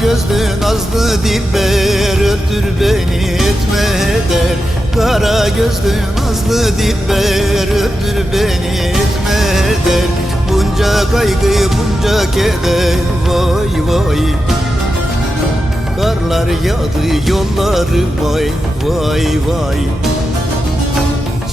gözlü nazlı dilber Öldür beni etme eder. Kara gözlü nazlı dilber Öldür beni etme eder. Bunca kaygı bunca keder Vay vay. Karlar yağdı yollarıma Vay vay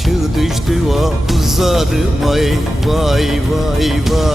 Çığ düştü ah uzarıma Vay vay vay.